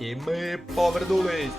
І ми повернулись.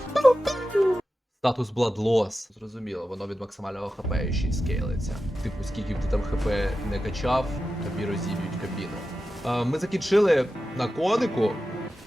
Статус Bloodloss. Зрозуміло, воно від максимального хп ще й скейлиться. Типу, скільки б ти там хп не качав, тобі розіб'ють кабіну. А, ми закінчили на конику.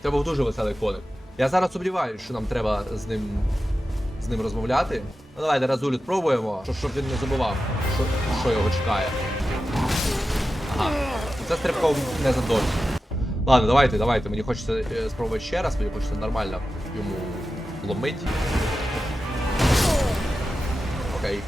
Це був дуже веселий коник. Я зараз сумніваюся, що нам треба з ним з ним розмовляти. Ну давайте разулю спробуємо, щоб, щоб він не забував, що, що його чекає. Ага. Це стрибком не задовж. Ладно, давайте, давайте. Мені хочеться е, спробувати ще раз, мені хочеться нормально йому ломить. Окей.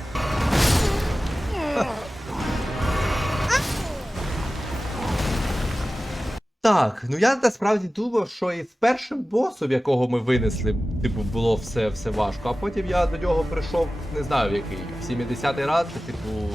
Так, ну я насправді думав, що і з першим босом, якого ми винесли, типу, було все, все важко, а потім я до нього прийшов, не знаю в який, в 70-й раз, і, типу.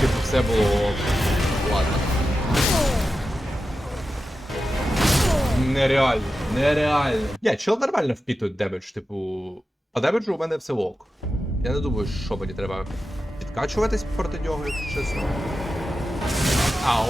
Типу, все було ладно. Нереально, нереально. Ні, чел нормально впітують демедж, типу. По демеджу у мене все ок. Я не думаю, що мені треба підкачуватись проти нього, якщо чесно. Ау.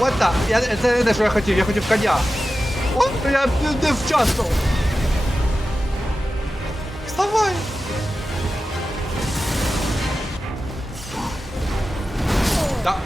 What the? Я, це не те, що я хотів, я хотів коня. О, я не вчасно. Вставай. Да.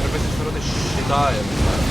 Треба зі сторони щита, я не знаю.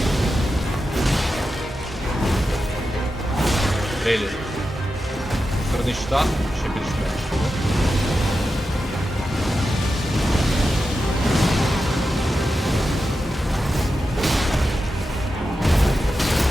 Рейлі. Зі сторони щита ще більш-менш.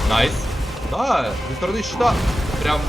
Найс. Да, зі сторони щита. Прям.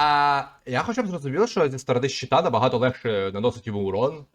А я хоча б зрозумів, що зі сторони щита набагато легше наносить йому урон.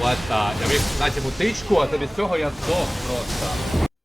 What? Я міг дати йому тичку, а від цього я здох просто.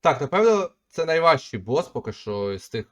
Так, напевно, це найважчий бос поки що з тих,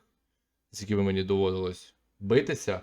з якими мені доводилось битися.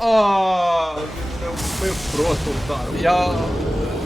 А, він не вбив просто ударом. Я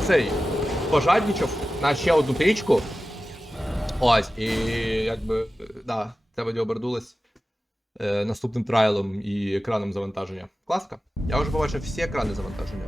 цей пожадничав на ще одну тичку. Ось, і якби, да, це мені обернулось е, наступним трайлом і екраном завантаження. Класка. Я вже побачив всі екрани завантаження.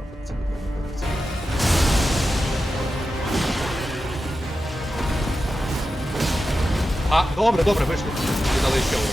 А, добре, добре, вийшли. Віддали ще одну.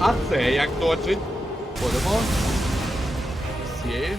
А це як точить? Ходимо. Всі.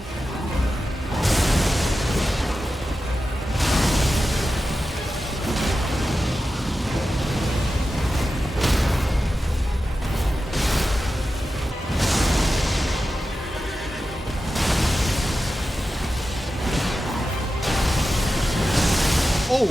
Оу!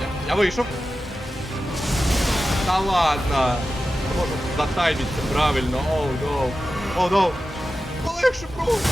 Я, я вийшов. Та ладно. Можу затаймітися правильно. Оу, ноу. Оу, ноу. Полегше просто.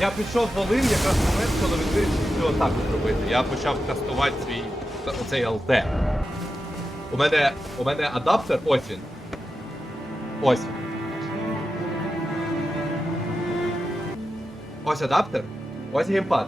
Я пішов волин якраз момент, коли він вирішив цю атаку зробити. Я почав кастувати свій оцей ЛТ. У мене, у мене адаптер, ось він. Ось. Ось адаптер, ось геймпад.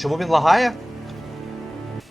Чому він лагає?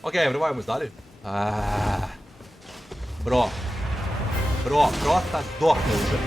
Окей, вриваємось далі. А, Бро. Бро, просто здохни вже.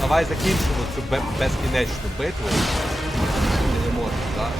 Давай закінчимо цю бе- безкінечну битву. Не можеш, так?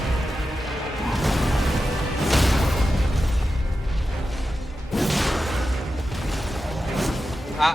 А.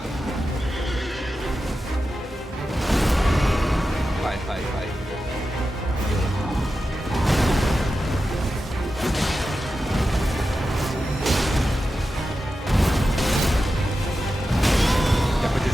Хай, хай, хай.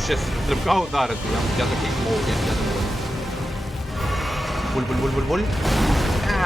Ще стрибка ударити, я, я такий мов, я, я не можу. Буль, буль, буль, буль, буль.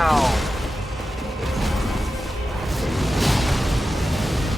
Ау.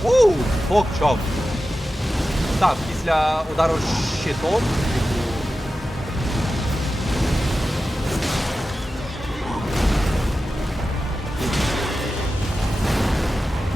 Оу, покчов. Так, після удару щитом,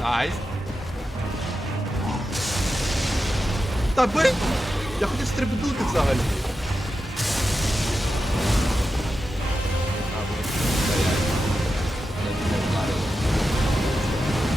Найс. Та би! Я хотів стрибнути взагалі.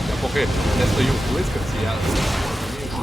Я поки не стою в блискавці, я розумію, що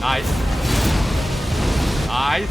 Найс! Найс!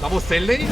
Там був сильний?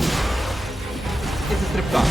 І це стрибка.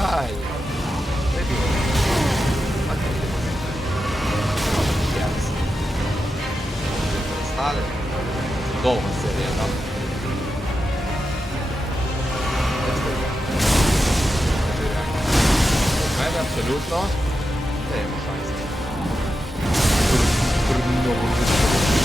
Правильно. Правильно. Не бігай. Так не бігай. Ще раз. Перестали. Довга серія, там.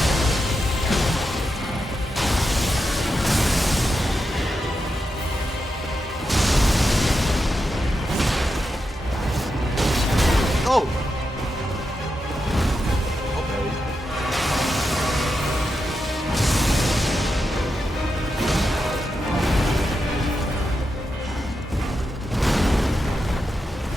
У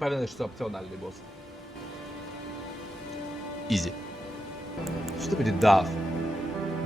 впевнений, що це опціональний бос. Ізі. Що ти мені дав?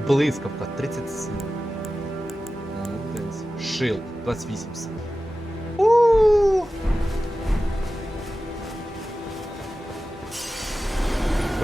Блискавка 37. Молодець. Шилд 28 сил. У!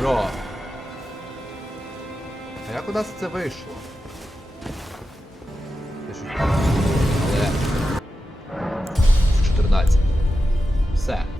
Бро. А як у нас це вийшло? Але. 14. Все.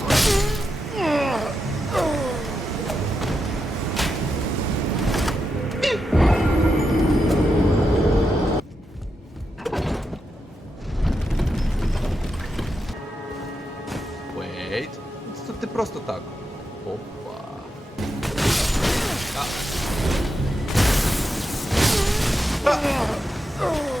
А.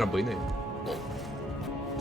драбини.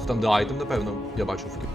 Там де айтем, напевно, я бачу в кіп.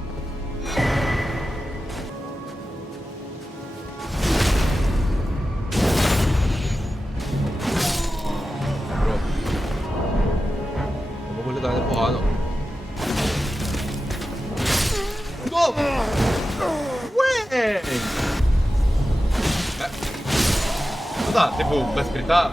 Ну да, типу, без крита.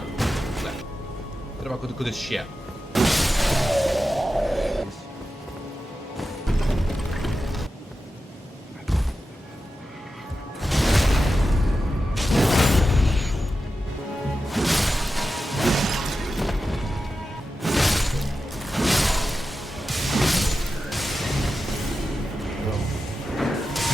Треба куди кудись ще.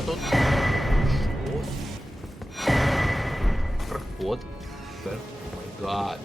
Що тут? Проход. Тепер. О май гад.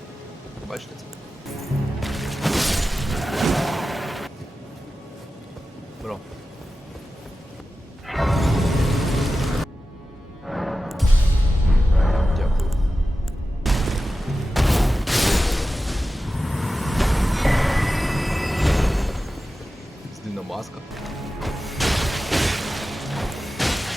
Бачите це?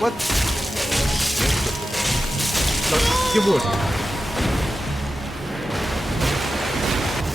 What? Так,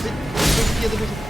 це Я не можу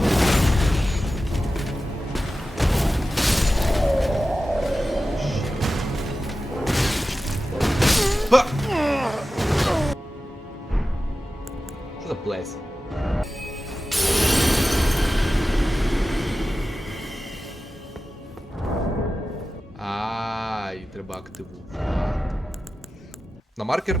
маркер.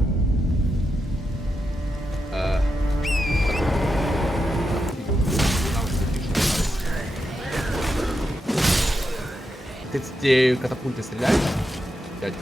Е. Катапульти стріляєш? Дядь.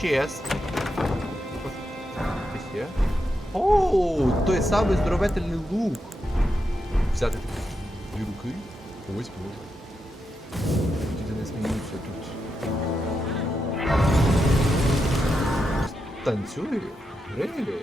Чест. Є? Оу, той самий здоровительний лук. Взяти дві руки. Ось може. Діти не сміються тут. Танцює? Really?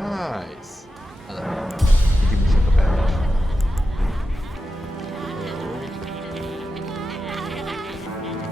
Найс. Але, ходімо ще хп.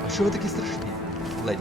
А що ви такі страшні? Леді.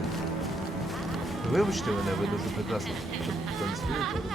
Вибачте мене, ви дуже прекрасно танцюєте.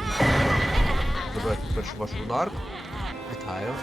Забирайте першу вашу ударку. Вітаю.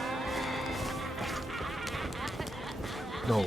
No.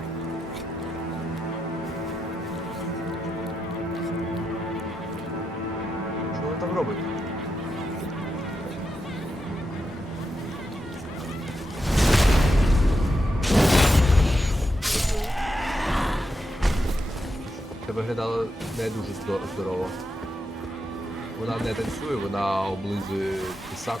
Вона не танцює, вона облизує пісак.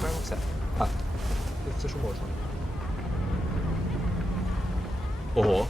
Правильно все. Так, це що можна. Ого.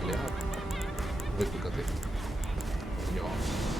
Vou explicar aqui. Aqui.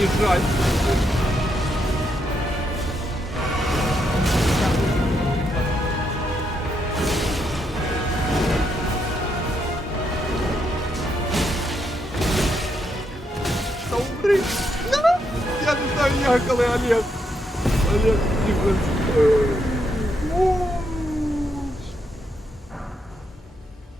Їжать.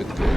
Відкрию.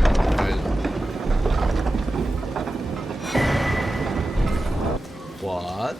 What?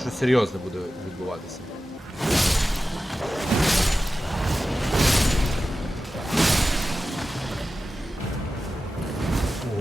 Щось серйозне буде відбуватися.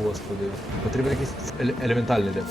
Господи. Потрібен якийсь еле- елементальний деп.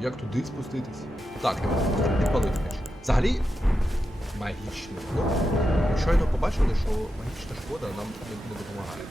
Як туди спуститись? Так, я підпалити меч. Взагалі, магічно. Ну, ми щойно побачили, що магічна шкода нам не, допомагає.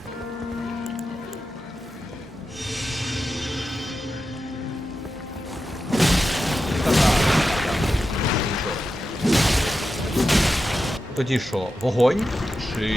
Тоді що, вогонь чи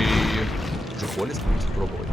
чи поліс спробувати?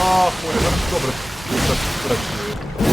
А, Оля, добре. Так працює. Давайте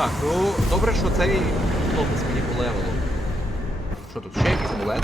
Так, ну добре, що цей хлопець мені по левелу. Що тут, ще якийсь амулет?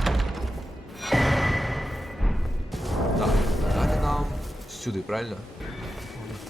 Так, дати нам сюди, правильно?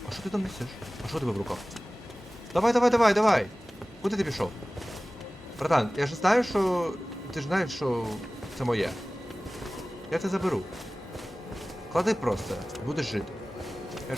А що ти там несеш? А що тебе в руках? Давай, давай, давай, давай! Куди ти пішов? Братан, я ж знаю, що. Ти ж знаєш, що це моє. Я це заберу. Клади просто, будеш жити. Я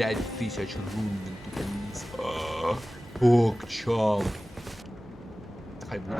5 тысяч рун він тут ніс. Ок, чал. Хай буде.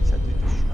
52 тисячі.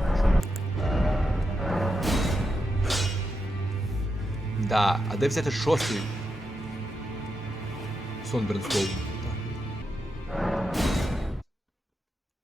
Да, а де взяти шостий? Сонбернскол.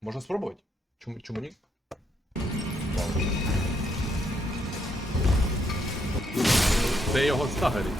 Можно спробувати. Чому, чому ні? Це його стагерить.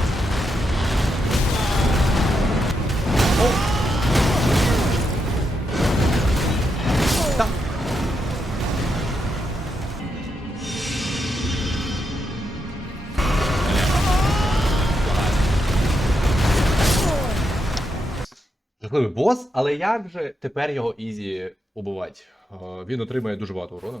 Жахливий бос, але як же тепер його ізі убивати? Е, Він отримає дуже багато урону.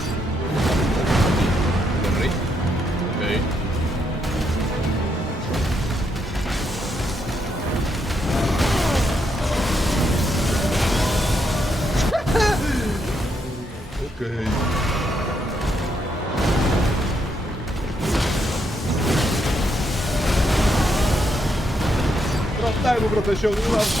Розтаємо про те, що у нас.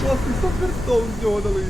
Шостий суперстоун з нього дали.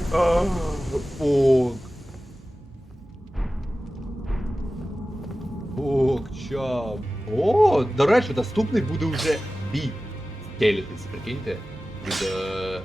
Чап. О, до речі, наступний буде вже бій. Скелетис, прикиньте. Від, е,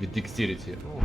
від. О,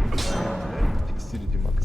Dexterity Max.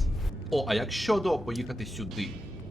О, а як щодо поїхати сюди?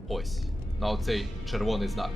Ось. На оцей червоний знак.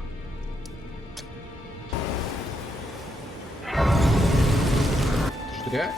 Що таке?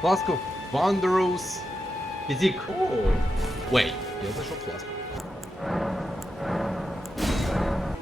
Фласку Wanderous. О, Вей, я знайшов фласку.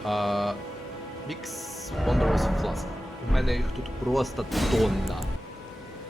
А, Мікс Wanderous Flask. У мене їх тут просто тонна.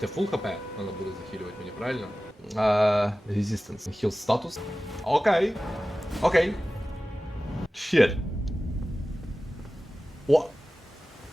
Це full хп треба буде захилювати мені, правильно? Resistance. Heal статус. Окей. Окей. Shit. О.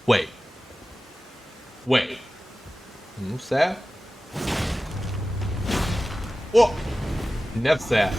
Wait. Wait. Ну все. О! Не все.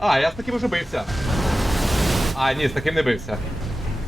А, я з таким уже бився. А, ні, з таким не бився.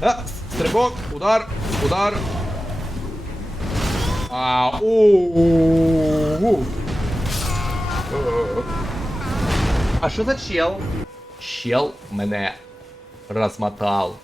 А, стрибок, удар, удар. А, у, у. А що за чел? Чел мене розмотав.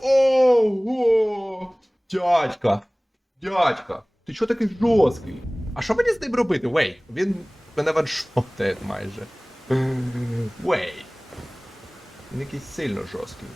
Ого! Дядька! Дядька! Ти чого такий жорсткий? А що мені з ним робити? Вей, він мене ваншотає майже. Вей. Він якийсь сильно жорсткий.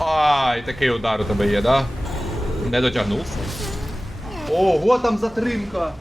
Ай, такий удар у тебе є, да? Не дотягнувся. Ого, там затримка.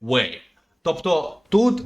Вей. Тобто тут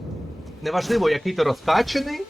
неважливо, який ти розкачаний.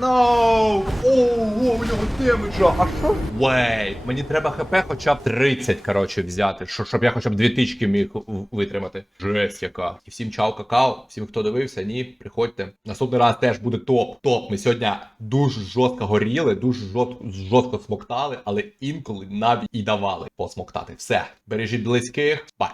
Ноу! Ого, у нього демеджа, а що? Вей, мені треба хп хоча б 30, коротше, взяти, що, щоб я хоча б дві тички міг витримати. Жесть яка. І всім чао какао, всім хто дивився, ні, приходьте. Наступний раз теж буде топ. Топ. Ми сьогодні дуже жорстко горіли, дуже жорстко, жорстко смоктали, але інколи навіть і давали посмоктати. Все, бережіть близьких, бай.